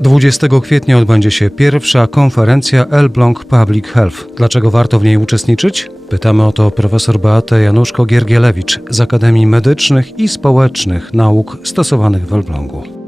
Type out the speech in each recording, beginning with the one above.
20 kwietnia odbędzie się pierwsza konferencja Elbląg Public Health. Dlaczego warto w niej uczestniczyć? Pytamy o to profesor Beatę Januszko-Giergielewicz z Akademii Medycznych i Społecznych Nauk Stosowanych w Elblągu.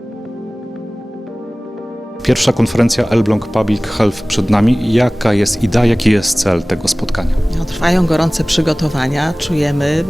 Pierwsza konferencja Elbląg Public Health przed nami. Jaka jest idea, jaki jest cel tego spotkania? No, Trwają gorące przygotowania, czujemy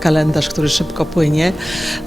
kalendarz, który szybko płynie.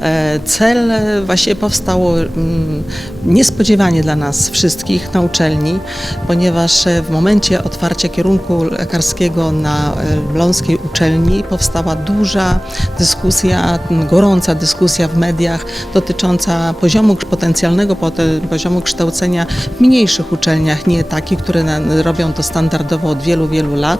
E, Cel e, właśnie powstał mm, niespodziewanie dla nas wszystkich na uczelni, ponieważ e, w momencie otwarcia kierunku lekarskiego na Bląskiej uczelni powstała duża dyskusja, gorąca dyskusja w mediach dotycząca poziomu, potencjalnego pote- poziomu kształcenia w mniejszych uczelniach, nie takich, które robią to standardowo od wielu, wielu lat.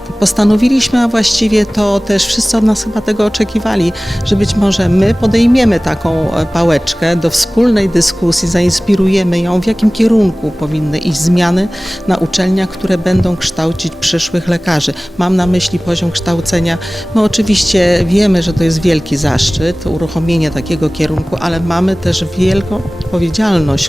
Postanowiliśmy, a właściwie to też wszyscy od nas chyba tego oczekiwali, że być może my podejmiemy taką e, pałeczkę do wspólnej dyskusji, zainspirujemy ją, w jakim kierunku powinny iść zmiany na uczelniach, które będą kształcić przyszłych lekarzy. Mam na myśli poziom kształcenia. My oczywiście wiemy, że to jest wielki zaszczyt, uruchomienie takiego kierunku, ale mamy też wielką odpowiedzialność,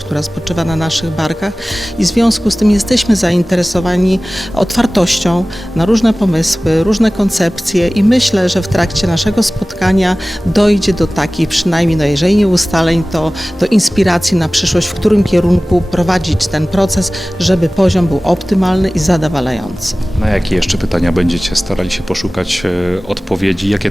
która spoczywa na naszych barkach i w związku z tym jesteśmy zainteresowani otwartością na różne pomysły, różne koncepcje i myślę, że w trakcie naszego spotkania dojdzie do takich przynajmniej, no jeżeli nie ustaleń, to do inspiracji na przyszłość, w którym kierunku prowadzić ten proces, żeby poziom był optymalny i zadowalający. Na jakie jeszcze pytania będziecie starali się poszukać e, odpowiedzi? Jakie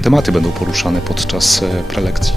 tematy będą poruszane podczas e, prelekcji?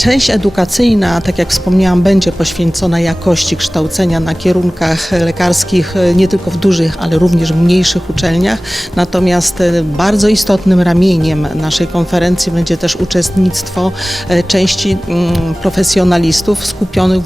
Część edukacyjna, tak jak wspomniałam, będzie poświęcona jakości kształcenia na kierunkach lekarskich y, nie tylko w dużych, ale również w mniejszych uczelniach. Natomiast y, bardzo istotnym ramieniem naszej konferencji będzie też uczestnictwo y, części mm, profesjonalistów skupionych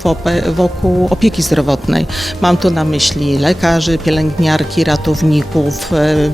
wokół opieki zdrowotnej. Mam tu na myśli lekarzy, pielęgniarki, ratowników,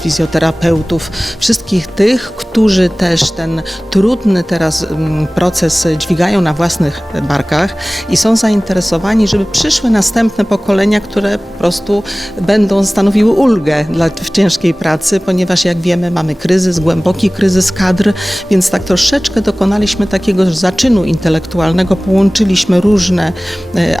fizjoterapeutów, wszystkich tych, którzy też ten trudny teraz mm, proces dźwigają na własnych barkach i są zainteresowani, żeby przyszły następne pokolenia, które po prostu będą stanowiły ulgę dla, w ciężkiej pracy, ponieważ jak wiemy mamy kryzys, głęboki kryzys kadr, więc tak troszeczkę dokonaliśmy takiego zaczynu intelektualnego, połączyliśmy różne e,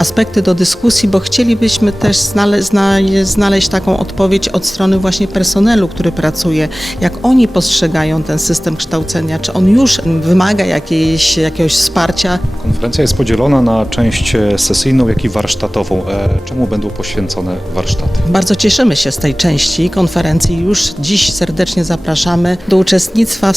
aspekty do dyskusji, bo chcielibyśmy też znale, zna, znaleźć taką odpowiedź od strony właśnie personelu, który pracuje, jak oni postrzegają ten system kształcenia, czy on już wymaga jakiejś, jakiegoś wsparcia, Konferencja jest podzielona na część e, sesyjną, jak i warsztatową. E, Czemu będą poświęcone warsztaty? Bardzo cieszymy się z tej części konferencji. Już dziś serdecznie zapraszamy do uczestnictwa w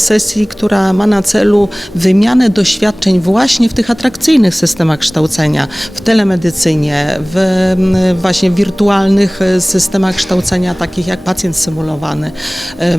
sesji, która ma na celu wymianę doświadczeń właśnie w tych atrakcyjnych systemach kształcenia, w telemedycynie, w właśnie wirtualnych e, systemach kształcenia, takich jak pacjent symulowany.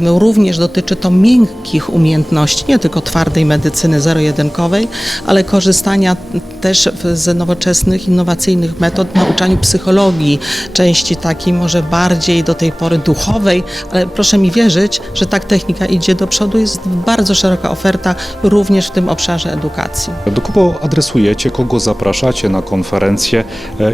Również dotyczy to miękkich umiejętności, nie tylko twardej medycyny zero-jedynkowej, ale korzystania też z nowoczesnych, innowacyjnych metod nauczaniu psychologii, części takiej może bardziej do tej pory duchowej, ale proszę mi wierzyć, że tak technika idzie do przodu, jest bardzo szeroka oferta również w tym obszarze edukacji. Do kogo adresujecie, kogo zapraszacie na konferencję e,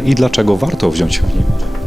i dlaczego warto wziąć w? E,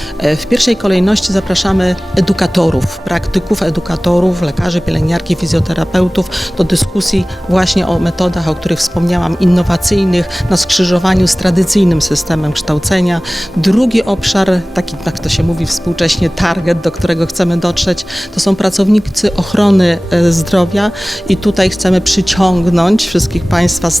W pierwszej kolejności zapraszamy edukatorów, praktyków, edukatorów, lekarzy, pielęgniarki, fizjoterapeutów do dyskusji właśnie o metodach, o których wspomniałam, innowacyjnych, na skrzyżowaniu z tradycyjnym systemem kształcenia. Drugi obszar, taki jak to się mówi współcześnie, target, do którego chcemy dotrzeć, to są pracownicy ochrony e, zdrowia i tutaj chcemy przyciągnąć wszystkich Państwa z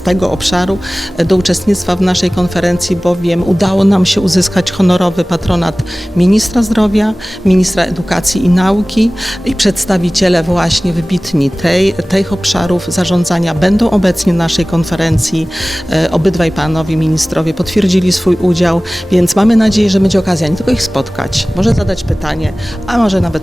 tego obszaru e, do uczestnictwa w naszej konferencji, bowiem udało nam się uzyskać honorowy patronat ministra zdrowia, ministra edukacji i nauki i przedstawiciele właśnie wybitni tej, tych obszarów zarządzania będą obecni na naszej konferencji. E, Obydwaj panowie ministrowie potwierdzili swój udział, więc mamy nadzieję, że będzie okazja nie tylko ich spotkać, może zadać pytanie, a może nawet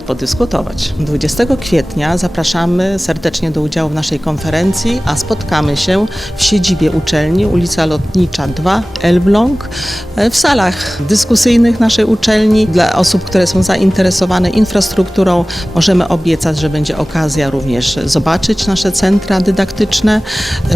podyskutować. 20 kwietnia zapraszamy serdecznie do udziału w naszej konferencji, a spotkamy się w siedzibie uczelni, ulica Lotnicza 2, Elbląg, e, w salach dyskusyjnych naszej uczelni. Dla osób, które są zainteresowane infrastrukturą, możemy obiecać, że będzie okazja również zobaczyć nasze centra dydaktyczne,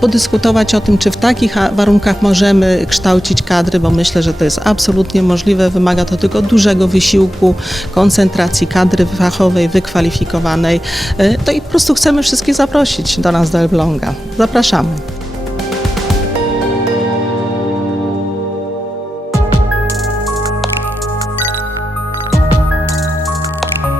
podyskutować o tym, czy w takich warunkach możemy kształcić kadry, bo myślę, że to jest absolutnie możliwe. Wymaga to tylko dużego wysiłku, koncentracji kadry fachowej, wykwalifikowanej. E, To i po prostu chcemy wszystkich zaprosić do nas do Elbląga. Zapraszamy.